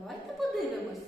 Давайте подивимось.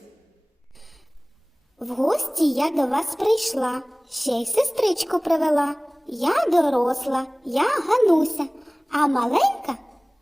В гості я до вас прийшла, ще й сестричку привела. Я доросла, я Гануся, а маленька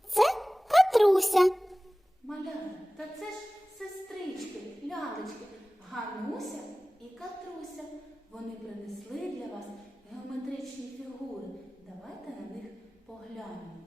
це Катруся. Маляра, та це ж сестрички, лялечки, Гануся і Катруся. Вони принесли для вас геометричні фігури. Давайте на них поглянемо.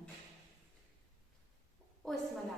Ось вона,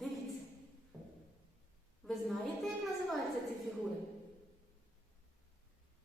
дивіться. Ви знаєте, як називаються ці фігури?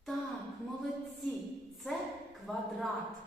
Так, молодці, це квадрат.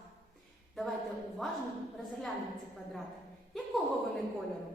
Давайте уважно розглянемо ці квадрати. Якого вони кольору?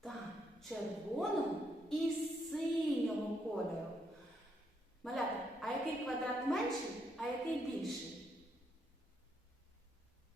Так, червоного і синього кольору. Малята, а який квадрат менший, а який більший?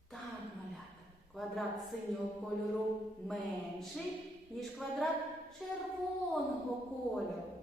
Так, малята, квадрат синього кольору менший, ніж квадрат червоного кольору.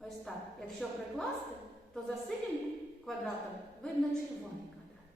Ось так. Якщо прикласти, то за синім квадратом видно червоний квадрат.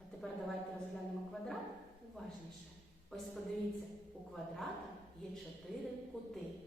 А тепер давайте розглянемо квадрат уважніше. Ось подивіться, у квадрата є чотири кути.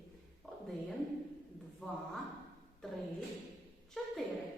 Один, два, три, чотири.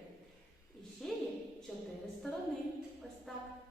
І ще є чотири сторони. Ось так.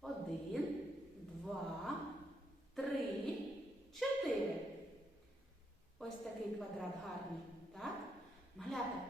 Один, два, три, чотири. Ось квадрат гарний, так? Малята,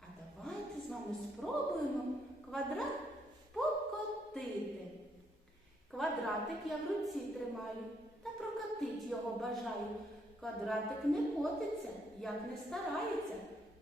а давайте з вами спробуємо квадрат покотити. Квадратик я в руці тримаю та прокотить його бажаю. Квадратик не котиться, як не старається,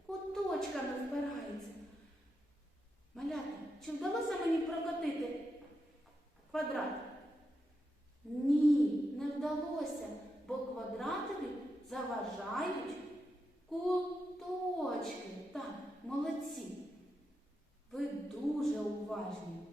куточками впирається. Малята, чи вдалося мені прокотити квадрат? Ні, не вдалося, бо квадратові заважають куточки. Так, молодці. Ви дуже уважні.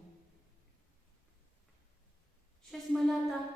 Щось малята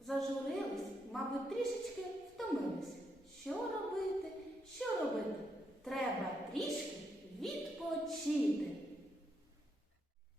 зажурились, мабуть, трішечки втомились. Що робити? Що робити? Треба трішки відпочити.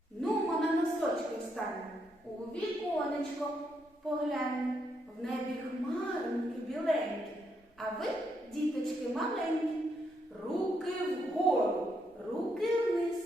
Ну, на носочки встанемо, у віконечко поглянемо. В небі хмаринки біленькі, а ви, діточки маленькі, руки вгору, руки вниз,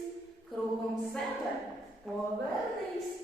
кругом себе повернись.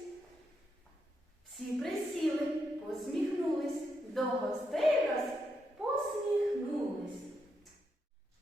Всі присіли, посміхнулись, до гостей раз посміхнулись.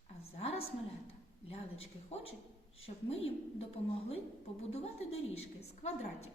А зараз, малята, лялечки хочуть, щоб ми їм допомогли побудувати доріжки з квадратів.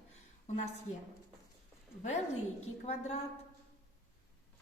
У нас є великий квадрат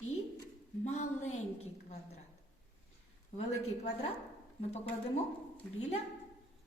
і маленький квадрат. Великий квадрат ми покладемо біля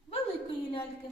великої ляльки,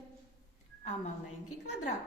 а маленький квадрат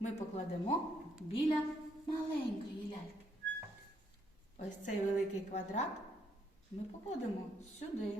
ми покладемо біля маленької ляльки. Ось цей великий квадрат ми покладемо сюди.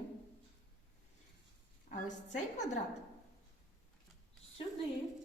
А ось цей квадрат сюди.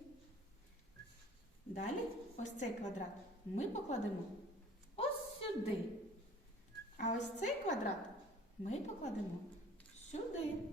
Далі ось цей квадрат ми покладемо ось сюди. А ось цей квадрат ми покладемо сюди.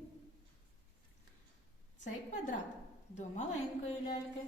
Цей квадрат до маленької ляльки.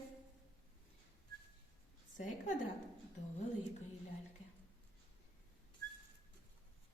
Цей квадрат до великої ляльки.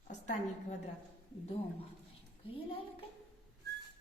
Останній квадрат до маленької ляльки.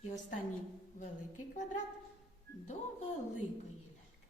І останній великий квадрат до великої ляльки.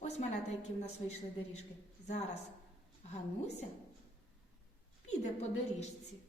Ось малята, які в нас вийшли доріжки. Зараз Гануся піде по доріжці.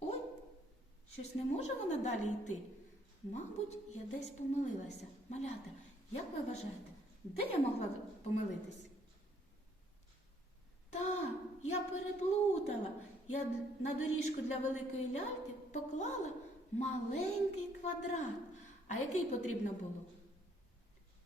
Ой, щось не може вона далі йти. Мабуть, я десь помилилася. Малята, як ви вважаєте, де я могла помилитись? Так, я переплутала. Я на доріжку для великої ляльки поклала маленький квадрат. А який потрібно було?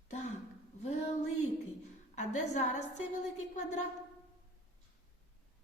Так, великий. А де зараз цей великий квадрат?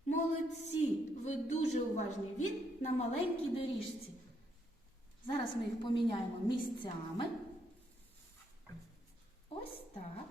Молодці, ви дуже уважні. Він на маленькій доріжці. Зараз ми їх поміняємо місцями. Ось так.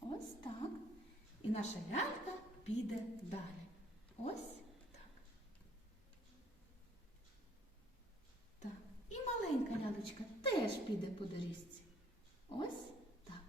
Ось так. І наша лялька піде далі. Ось так. Так. І маленька лялечка теж піде по доріжці. Ось так.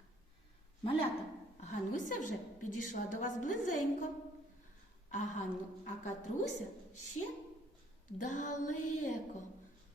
Малята, Гануся вже підійшла до вас близенько. А, Гану, а Катруся ще далеко.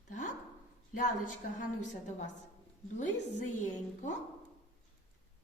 Так? Лялечка Гануся до вас близенько.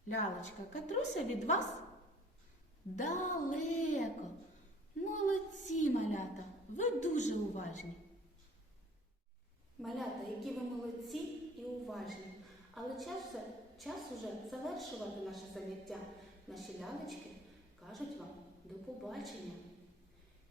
Лялечка Катруся від вас далеко. Молодці, малята, ви дуже уважні. Малята, які ви молодці і уважні. Але час, час уже завершувати наше заняття. Наші лялечки кажуть вам до побачення.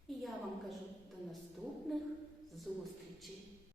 І я вам кажу до наступних зустрічей.